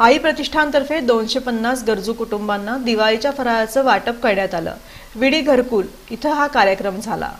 आई प्रतिष्ठानतर्फे दोनशे पन्नास गरजू कुटुंबांना दिवाळीच्या फराळाचं वाटप करण्यात आलं. विडी घरकुल इथं हा कार्यक्रम झाला.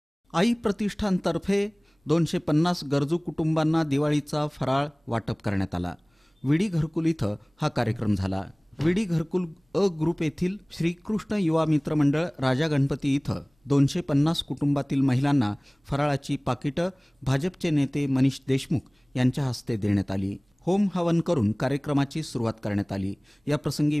आई प्रतिष्ठानतर्फे दोनशे पन्नास गरजू कुटुंबांना दिवाळीचा फराळ वाटप करण्यात आला. विडी घरकुल इथं हा कार्यक्रम झाला. विडी घरकुल अ ग्रुप येथील श्रीकृष्ण युवा मित्र मंडळ राजा गणपती इथं दोनशे पन्नास कुटुंबातील महिलांना फराळाची पाकिटं भाजपचे नेते मनीष देशमुख यांच्या हस्ते देण्यात आली. होम हवन करून कार्यक्रमाची सुरुवात करण्यात आली. या प्रसंगी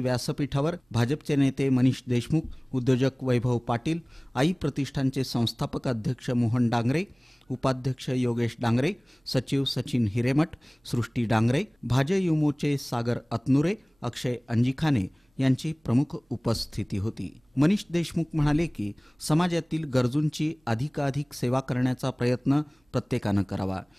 व्यासपीठावर भाजपचे नेते मनीष देशमुख उद्योजक वैभव पाटील आई प्रतिष्ठानचे संस्थापक अध्यक्ष मोहन डांगरे उपाध्यक्ष योगेश डांगरे सचिव सचिन हिरेमठ सृष्टी डांगरे भाजयुमोचे सागर अतनुरे अक्षय अंजिखाने यांची प्रमुख उपस्थिती होती. मनीष देशमुख म्हणाले की समाजातील गरजूंची अधिकाधिक सेवा करण्याचा प्रयत्न प्रत्येकानं करावा.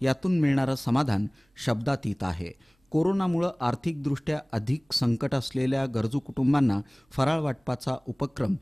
यातून मिळणारं समाधान शब्दातीत आहे. कोरोनामुळं आर्थिकदृष्ट्या अधिक संकट असलेल्या गरजू कुटुंबांना फराळ वाटपाचा उपक्रम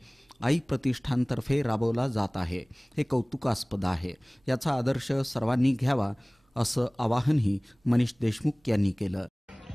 आई प्रतिष्ठानतर्फे राबवला जात आहे. हे कौतुकास्पद आहे. याचा आदर्श सर्वांनी घ्यावा असं आवाहनही मनीष देशमुख यांनी केलं.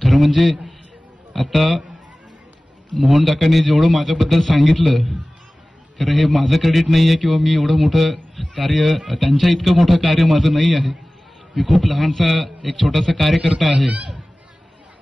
खरं म्हणजे आता मोहन काकांनी जेवढं माझ्याबद्दल सांगितलं खरं हे माझं क्रेडिट नाही आहे किंवा मी एवढं मोठं कार्य त्यांच्या इतकं मोठं कार्य माझं नाही आहे. मी खूप लहानसा एक छोटासा कार्यकर्ता आहे.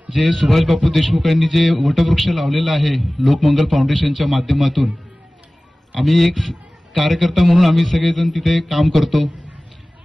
जे सुभाष बापू देशमुखांनी जे वटवृक्ष लावलेलं आहे लोकमंगल फाउंडेशनच्या माध्यमातून आम्ही एक कार्यकर्ता म्हणून आम्ही सगळेजण तिथे काम करतो.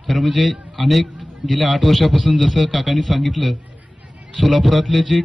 खरं म्हणजे अनेक गेल्या आठ वर्षापासून जसं काकांनी सांगितलं सोलापुरातले जे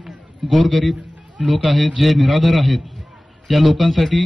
गोरगरीब लोक आहेत जे निराधार आहेत या लोकांसाठी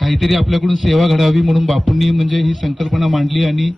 काहीतरी आपल्याकडून सेवा घडावी म्हणून बापूंनी म्हणजे ही संकल्पना मांडली आणि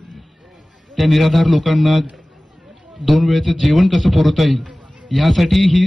त्या निराधार लोकांना दोन वेळेचं जेवण कसं पुरवता येईल यासाठी ही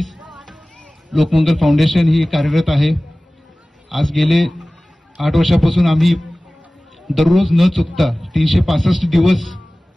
लोकमंगल फाउंडेशन ही कार्यरत आहे. आज गेले आठ वर्षापासून आम्ही दररोज न चुकता तीनशे पासष्ट दिवस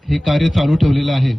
हे कार्य चालू ठेवलेलं आहे.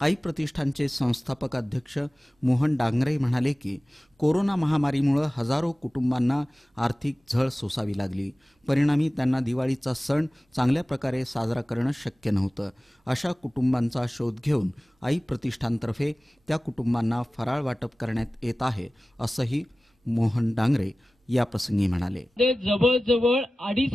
आई प्रतिष्ठानचे संस्थापक अध्यक्ष मोहन डांगरे म्हणाले की कोरोना महामारीमुळं हजारो कुटुंबांना आर्थिक झळ सोसावी लागली. परिणामी त्यांना दिवाळीचा सण चांगल्या प्रकारे साजरा करणं शक्य नव्हतं. अशा कुटुंबांचा शोध घेऊन आई प्रतिष्ठानतर्फे त्या कुटुंबांना फराळ वाटप करण्यात येत आहे असंही मोहन डांगरे या प्रसंगी म्हणाले. जवळजवळ अडीच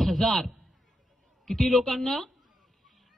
हजार किती लोकांना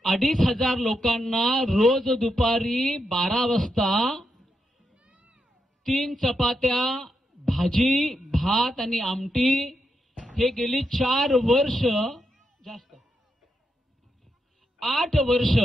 अडीच हजार लोकांना रोज दुपारी बारा वाजता तीन चपात्या भाजी भात आणि आमटी हे गेली चार वर्ष जास्त. आठ वर्ष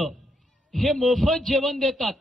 हे मोफत जेवण देतात.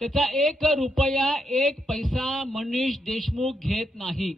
त्याचा एक रुपया एक पैसा मनीष देशमुख घेत नाही.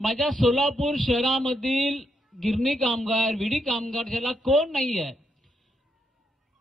माझ्या सोलापूर शहरामधील गिरणी कामगार विडी कामगार ज्याला कोण नाही आहे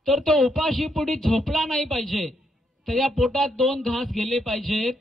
तर तो उपाशी पुढे झोपला नाही पाहिजे. त्याच्या पोटात दोन घास गेले पाहिजेत.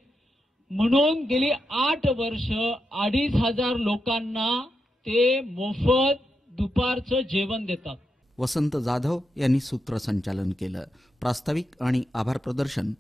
म्हणून गेली आठ वर्ष अडीच हजार लोकांना ते मोफत दुपारचं जेवण देतात. वसंत जाधव यांनी सूत्रसंचालन केलं. प्रास्ताविक आणि आभार प्रदर्शन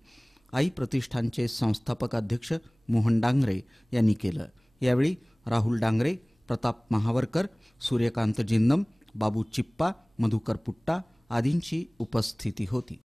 आई प्रतिष्ठानचे संस्थापक अध्यक्ष मोहन डांगरे यांनी केलं. यावेळी राहुल डांगरे प्रताप महावरकर सूर्यकांत जिंदम बाबू चिप्पा मधुकर पुट्टा आदींची उपस्थिती होती.